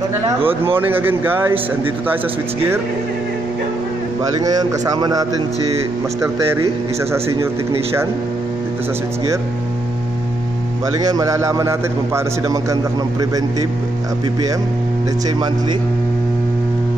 Good morning again guys. Andito tayo sa switchgear. Bali ngayon kasama natin si Master Terry, isa sa senior technician dito sa switchgear. Bali ngayon malalaman natin kung paano sila mag-conduct ng preventive uh, PPM, let's say monthly.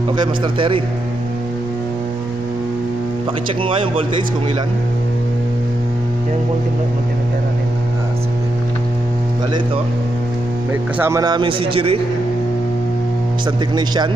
Okay, Master Terry. Paki-check mo nga yung voltage kung ilan. Yung natin. Ah, sige. Bali ito. May kasama namin si Jiri, isang technician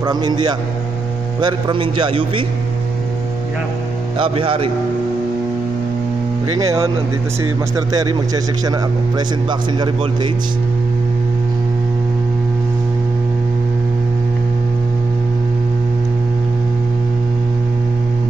from India. Where from India? UP? Yeah. Ah, Bihari. Okay, ngayon, nandito si Master Terry, mag-check siya ng present auxiliary voltage.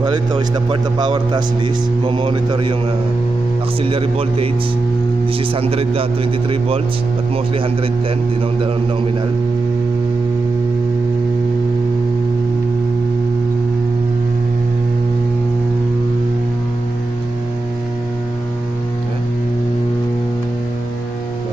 Well, ito is the part of our task list. Mo-monitor yung uh, auxiliary voltage. This is 123 volts, but mostly 110, you know, the nominal.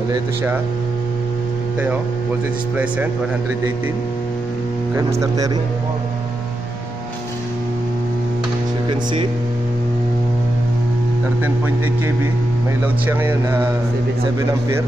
Bale, ito siya. Ito yun, voltage is present, 118. Okay, Mr. Terry. As you can see, 13.8 kV. May load siya ngayon na 7 ampere.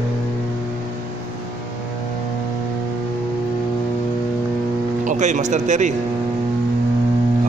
Okay, Master Terry.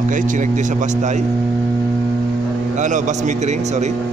Okay, chinek din sa bus tie. Ano, bus metering, sorry.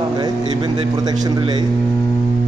Okay, even the protection relay.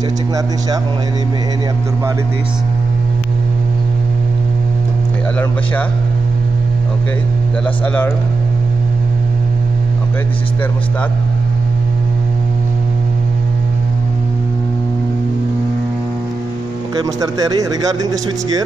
Check, check natin siya kung any, may any abnormalities. May alarm ba siya? Okay, the last alarm. Okay, this is thermostat. Okay, Master Terry, regarding the switch gear,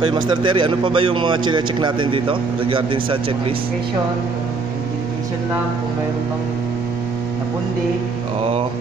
okay, Master Terry, ano pa ba yung mga chine-check natin dito regarding sa checklist? Communication, indication lang kung mayroon bang napundi. Oo.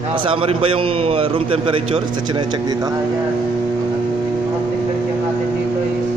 Na, Kasama rin ba yung uh, room temperature sa chine-check dito? Ah, yes. Ang temperature natin dito is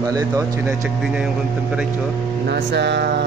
Bale ito, chine-check din niya yung room temperature. nasa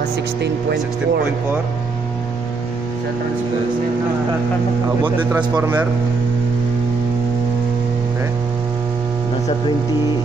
16.4 16.4. sa transformer How about the transformer? Okay. Nasa 20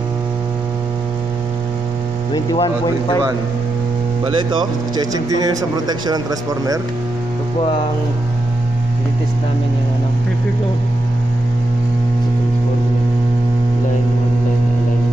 Oh, 21.5 Bale ito, check din yung sa protection ng transformer. ito po ang tinitest namin yung ano sa transformer line 1 line line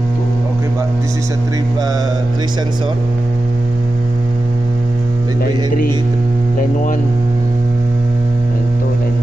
Okay ba? This is a three, uh, three sensor. 2 line 3 line 1 line 2 line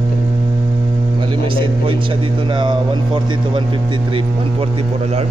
Mali may Line set point siya dito na 140 to 153. 140 for alarm.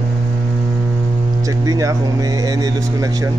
Check din niya kung may any loose connection.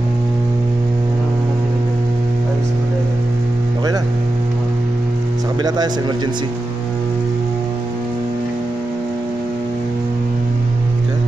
3 Okay na. Sa kabila tayo sa emergency. Okay.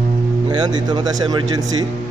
Ngayon, dito naman tayo sa emergency.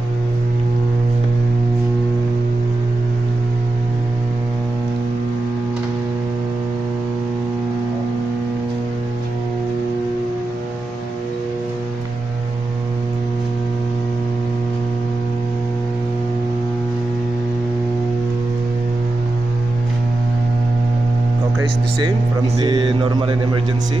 It's the same from the normal and emergency.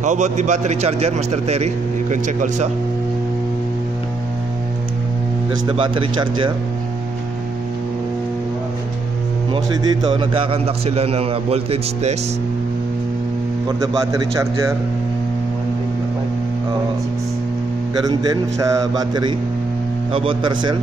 How about the battery charger, Master Terry? You can check also. There's the battery charger. Mostly dito, nagkakandak sila ng uh, voltage test for the battery charger. Oo. Ganun din sa battery. How about Percel?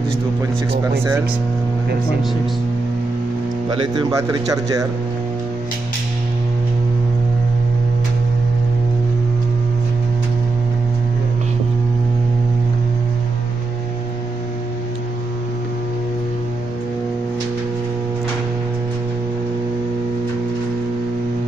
Uh, this 2.6 Percel. Bale, ito yung battery charger.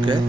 Okay.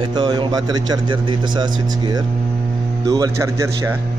Ito yung battery charger dito sa switchgear. Dual charger siya.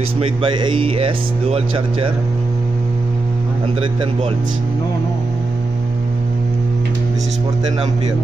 This made by AES dual charger. 110 volts. No, no. This is for 10 ampere.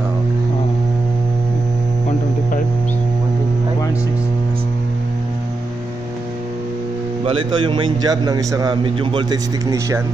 Uh, 125. 0.6. Bali ito yung main job ng isang ah, medium voltage technician.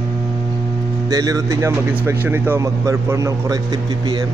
Daily routine niya mag-inspection ito, mag-perform ng corrective PPM.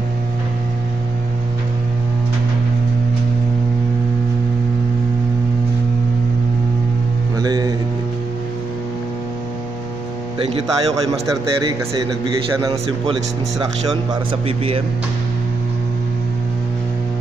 Bali, thank you tayo kay Master Terry kasi nagbigay siya ng simple instruction para sa PPM.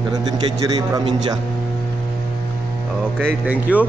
Ganun din kay Jerry from India. Okay, thank you.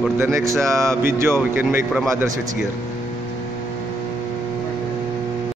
For the next uh, video, we can make from other switchgear.